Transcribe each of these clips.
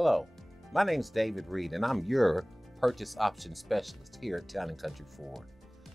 Hello, my name is David Reed, and I'm your purchase option specialist here at Town and Country Ford.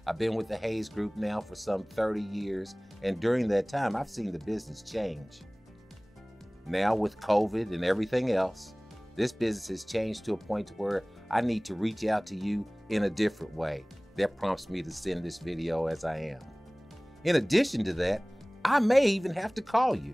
I've been with the Hayes Group now for some 30 years, and during that time, I've seen the business change. Now, with COVID and everything else, this business has changed to a point where I need to reach out to you in a different way. That prompts me to send this video as I am. In addition to that, I may even have to call you.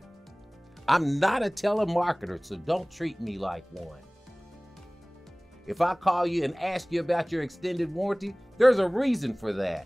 I'm not a telemarketer, so don't treat me like one. If I call you and ask you about your extended warranty, there's a reason for that.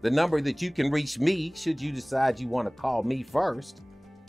The number that you can reach me, should you decide you want to call me first,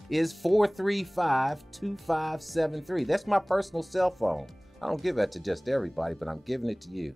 is 435 2573. That's my personal cell phone. I don't give that to just everybody, but I'm giving it to you.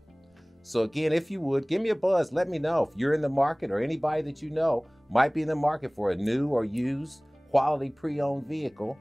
So, again, if you would, give me a buzz. Let me know if you're in the market or anybody that you know might be in the market for a new or used quality pre owned vehicle.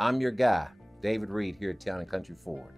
I'm your guy, David Reed, here at Town and Country Ford.